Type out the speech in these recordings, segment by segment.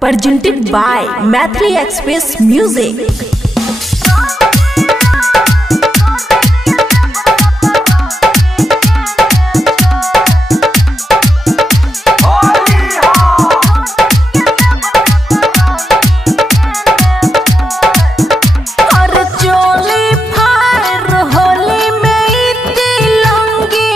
presented by Mathli Express Music.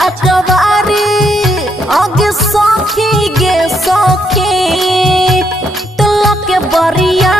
अटवारी सखी गे सखी। तिलक बरिया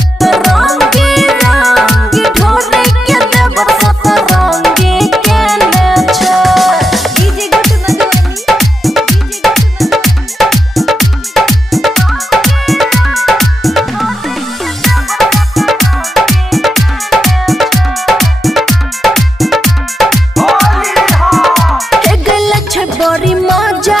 बड़ी मज़ा,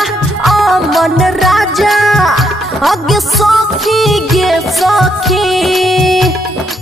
अमन राजा। अगे सखी, गे सखी।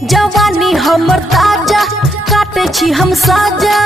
जवानी हमर ताज़ा, काटे छी हम साजा।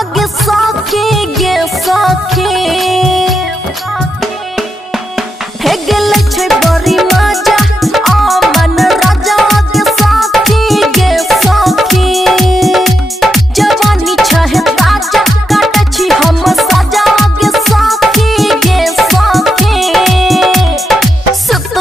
अगे सखी, गे सखी।